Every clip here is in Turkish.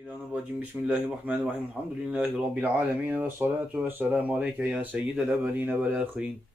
Bismillahirrahmanirrahim. Bismillahirrahmanirrahim. Elhamdülillahi Rabbil alemin. Ve salatu ve selamu aleyke ya seyyidel evveline vel ahirin.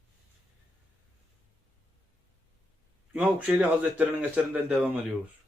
İmam Kuşeyri Hazretleri'nin eserinden devam ediyoruz.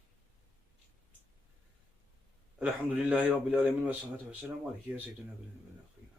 Elhamdülillahi Rabbil alemin ve salatu ve aleyke ya seyyidel evveline vel ahirin.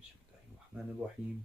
Bismillahirrahmanirrahim.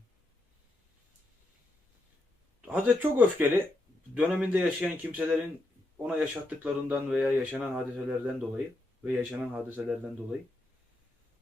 Hazret çok öfkeli. Döneminde yaşayan kimselerin ona yaşattıklarından veya yaşanan hadiselerden dolayı ve yaşanan hadiselerden dolayı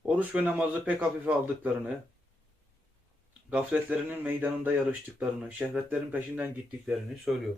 oruç ve namazı pek hafife aldıklarını, gafletlerinin meydanında yarıştıklarını, şehvetlerin peşinden gittiklerini söylüyor.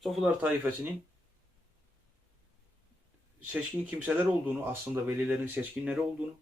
Sofular taifesinin seçkin kimseler olduğunu, aslında velilerin seçkinleri olduğunu,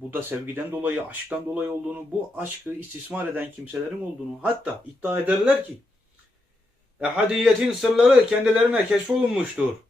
bu da sevgiden dolayı, aşktan dolayı olduğunu, bu aşkı istismar eden kimselerin olduğunu, hatta iddia ederler ki ehadiyetin sırları kendilerine keşfolunmuştur.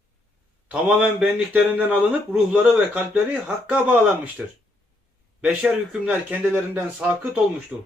Tamamen benliklerinden alınıp ruhları ve kalpleri hakka bağlanmıştır. Beşer hükümler kendilerinden sakıt olmuştur.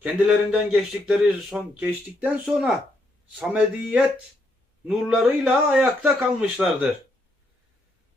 Kendilerinden geçtikleri son geçtikten sonra samediyet nurlarıyla ayakta kalmışlardır.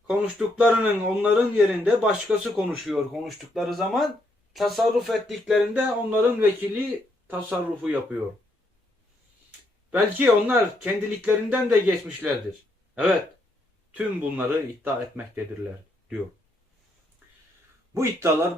Konuştuklarının onların yerinde başkası konuşuyor. Konuştukları zaman tasarruf ettiklerinde onların vekili tasarrufu yapıyor. Belki onlar kendiliklerinden de geçmişlerdir. Evet, tüm bunları iddia etmektedirler diyor. Bu iddialar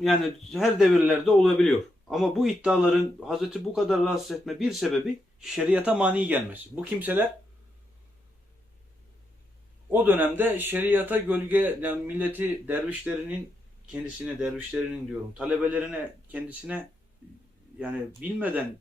yani her devirlerde olabiliyor. Ama bu iddiaların Hazreti bu kadar rahatsız etme bir sebebi şeriata mani gelmesi. Bu kimseler o dönemde şeriata gölge yani milleti dervişlerinin kendisine dervişlerinin diyorum talebelerine kendisine yani bilmeden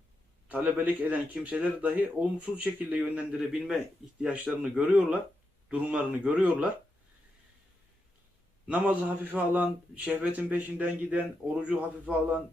talebelik eden kimseler dahi olumsuz şekilde yönlendirebilme ihtiyaçlarını görüyorlar, durumlarını görüyorlar. Namazı hafife alan, şehvetin peşinden giden, orucu hafife alan,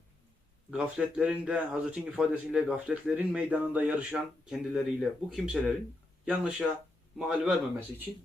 gafletlerinde, Hazretin ifadesiyle gafletlerin meydanında yarışan kendileriyle bu kimselerin yanlışa mahal vermemesi için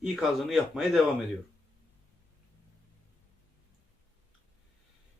ikazını yapmaya devam ediyor.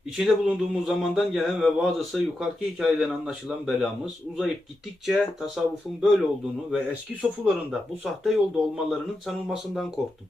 İçinde bulunduğumuz zamandan gelen ve bazısı yukarıki hikayeden anlaşılan belamız uzayıp gittikçe tasavvufun böyle olduğunu ve eski sofularında bu sahte yolda olmalarının sanılmasından korktum.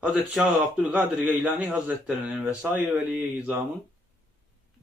Hazreti Şah Abdülkadir Geylani Hazretlerinin ve sair veliye izamın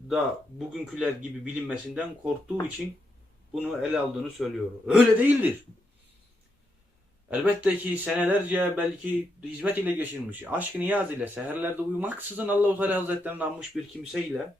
da bugünküler gibi bilinmesinden korktuğu için bunu ele aldığını söylüyor. Öyle değildir. Elbette ki senelerce belki hizmet ile geçirmiş, aşk niyaz ile seherlerde uyumaksızın Allah-u Teala Hazretleri'ni anmış bir kimseyle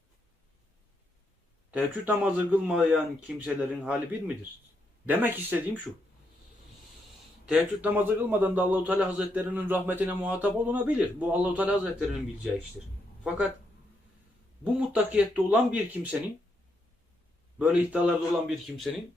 teheccüd namazı kılmayan kimselerin hali bir midir? Demek istediğim şu. Teheccüd namazı kılmadan da Allah-u Teala Hazretleri'nin rahmetine muhatap olunabilir. Bu Allah-u Teala Hazretleri'nin bileceği iştir. Fakat bu muttakiyette olan bir kimsenin böyle iddialarda olan bir kimsenin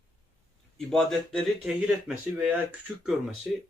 ibadetleri tehir etmesi veya küçük görmesi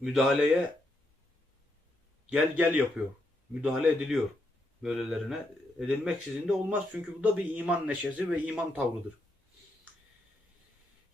müdahaleye gel gel yapıyor. Müdahale ediliyor böylelerine. Edilmeksizin de olmaz çünkü bu da bir iman neşesi ve iman tavrıdır.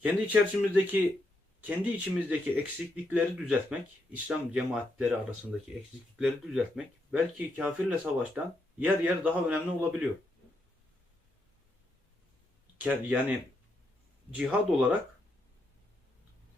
Kendi içerisimizdeki kendi içimizdeki eksiklikleri düzeltmek, İslam cemaatleri arasındaki eksiklikleri düzeltmek belki kafirle savaştan yer yer daha önemli olabiliyor. Yani cihad olarak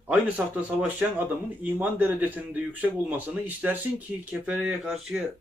aynı safta savaşan adamın iman derecesinin de yüksek olmasını istersin ki kefereye karşı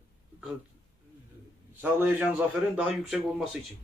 sağlayacağın zaferin daha yüksek olması için.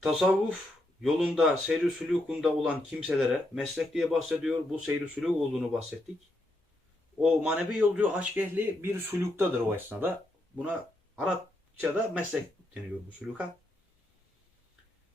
Tasavvuf yolunda, seyri sülükunda olan kimselere meslek diye bahsediyor. Bu seyri sülük olduğunu bahsettik. O manevi yolcu aşk ehli bir sülüktadır o esnada. Buna Arapçada meslek deniyor bu sülüka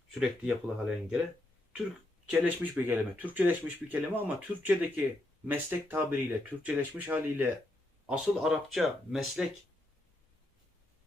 sürekli yapılı hale engele. Türkçeleşmiş bir kelime. Türkçeleşmiş bir kelime ama Türkçedeki meslek tabiriyle, Türkçeleşmiş haliyle asıl Arapça meslek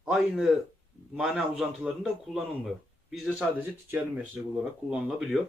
aynı mana uzantılarında kullanılmıyor. Bizde sadece ticari meslek olarak kullanılabiliyor.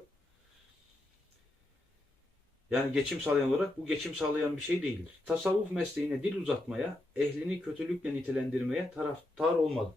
Yani geçim sağlayan olarak bu geçim sağlayan bir şey değildir. Tasavvuf mesleğine dil uzatmaya, ehlini kötülükle nitelendirmeye taraftar olmadı.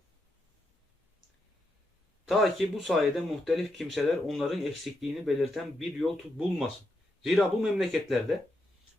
Ta ki bu sayede muhtelif kimseler onların eksikliğini belirten bir yol bulmasın. Zira bu memleketlerde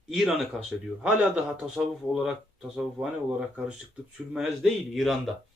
İran'ı kastediyor. Hala daha tasavvuf olarak, tasavvufane olarak karışıklık sürmez değil İran'da.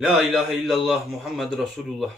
La ilahe illallah Muhammed Resulullah.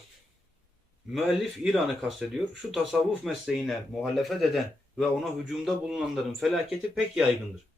Müellif İran'ı kastediyor. Şu tasavvuf mesleğine muhalefet eden ve ona hücumda bulunanların felaketi pek yaygındır.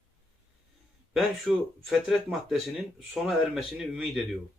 Ben şu fetret maddesinin sona ermesini ümit ediyorum.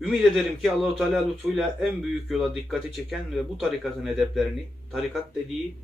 Ümit ederim ki Allahu Teala lütfuyla en büyük yola dikkati çeken ve bu tarikatın edeplerini, tarikat dediği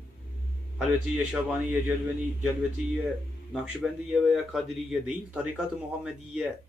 Halvetiye, Şabaniye, Celveni, Celvetiye, Nakşibendiye veya Kadiriye değil, tarikat-ı Muhammediye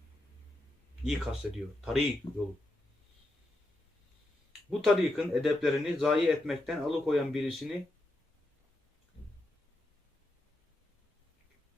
iyi kastediyor. Tarik yolu. Bu tarikın edeplerini zayi etmekten alıkoyan birisini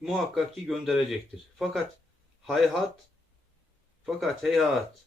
muhakkak ki gönderecektir. Fakat hayhat fakat heyhat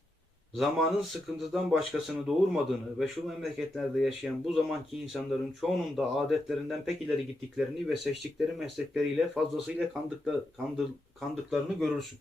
zamanın sıkıntıdan başkasını doğurmadığını ve şu memleketlerde yaşayan bu zamanki insanların çoğunun da adetlerinden pek ileri gittiklerini ve seçtikleri meslekleriyle fazlasıyla kandıkla, kandır, kandıklarını görürsün.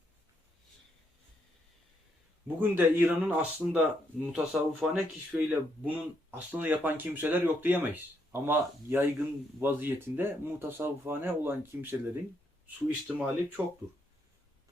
Bugün de İran'ın aslında mutasavvufane keşfiyle bunun aslında yapan kimseler yok diyemeyiz. Ama yaygın vaziyetinde mutasavvufane olan kimselerin suistimali çoktur.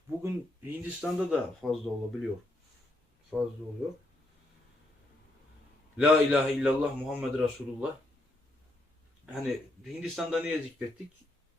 Bugün Hindistan'da da fazla olabiliyor. Fazla oluyor. La ilahe illallah Muhammed Resulullah. Hani Hindistan'da niye zikrettik?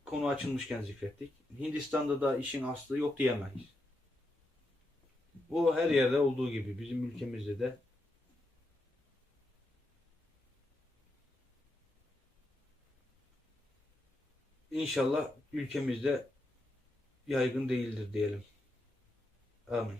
Konu açılmışken zikrettik. Hindistan'da da işin aslı yok diyemeyiz. Bu her yerde olduğu gibi bizim ülkemizde de İnşallah ülkemizde yaygın değildir diyelim. Amin.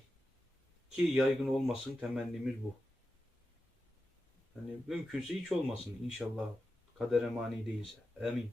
Ki yaygın olmasın temennimiz bu. Hani mümkünse hiç olmasın inşallah kadere mani değilse. Amin.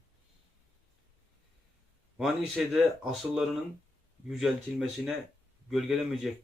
Mani ise de asıllarının yüceltilmesine gölgelemeyecek,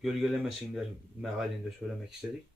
gölgelemesinler mealinde söylemek istedik.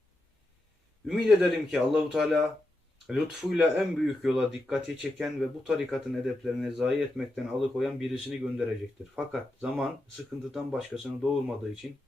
Ümit ederim ki Allahu Teala lütfuyla en büyük yola dikkati çeken ve bu tarikatın edeplerini zayi etmekten alıkoyan birisini gönderecektir. Fakat zaman sıkıntıdan başkasını doğurmadığı için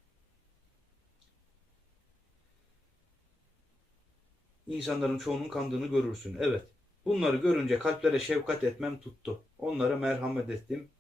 insanların çoğunun kandığını görürsün. Evet. Bunları görünce kalplere şefkat etmem tuttu. Onlara merhamet ettim.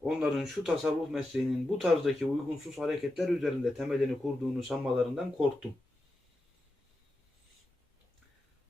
Onların şu tasavvuf mesleğinin bu tarzdaki uygunsuz hareketler üzerinde temelini kurduğunu sanmalarından korktum.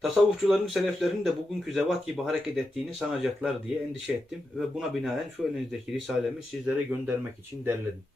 Tasavvufçuların seleflerin de bugünkü zevat gibi hareket ettiğini sanacaklar diye endişe ettim ve buna binaen şu elinizdeki risalemi sizlere göndermek için derledim.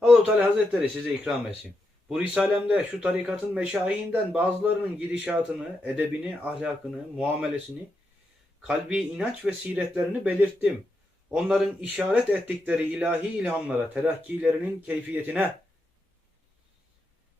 Allah-u Teala Hazretleri size ikram etsin. Bu risalemde şu tarikatın meşayihinden bazılarının gidişatını, edebini, ahlakını, muamelesini, kalbi inanç ve siretlerini belirttim. Onların işaret ettikleri ilahi ilhamlara, terakkilerinin keyfiyetine,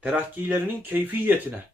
terakkilerinin keyfiyetine,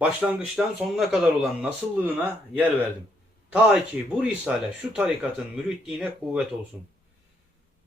başlangıçtan sonuna kadar olan nasıllığına yer verdim. Ta ki bu risale şu tarikatın müritliğine kuvvet olsun.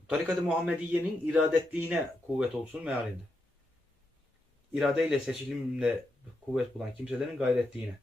Tarikat-ı Muhammediye'nin iradetliğine kuvvet olsun mealinde. İradeyle seçilimle kuvvet bulan kimselerin gayretliğine.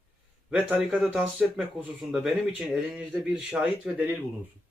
Ve tarikatı tahsis etmek hususunda benim için elinizde bir şahit ve delil bulunsun.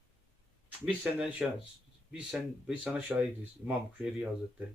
Biz senden şahit, biz sen biz sana şahidiz İmam Kuşeyri Hazretleri.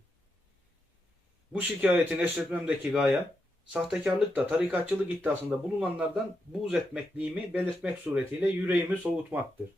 Bu şikayeti neşretmemdeki gayem sahtekarlıkta, tarikatçılık iddiasında bulunanlardan buğz etmekliğimi belirtmek suretiyle yüreğimi soğutmaktır.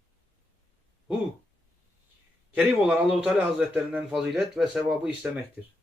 Hu! Kerim olan Allahu Teala Hazretlerinden fazilet ve sevabı istemektir.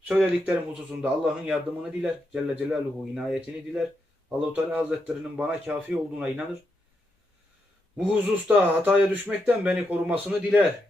Söylediklerim hususunda Allah'ın yardımını diler, Celle Celaluhu inayetini diler. Allahu Teala Hazretlerinin bana kafi olduğuna inanır. Bu hususta hataya düşmekten beni korumasını diler.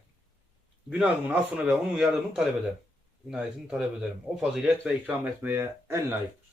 Günahımın affını ve onun yardımını talep ederim. İnayetini talep ederim. O fazilet ve ikram etmeye en layıktır.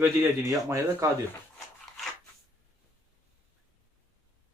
Ve dilediğini yapmaya da kadir.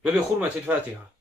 Ve bi hurmetil Fatiha.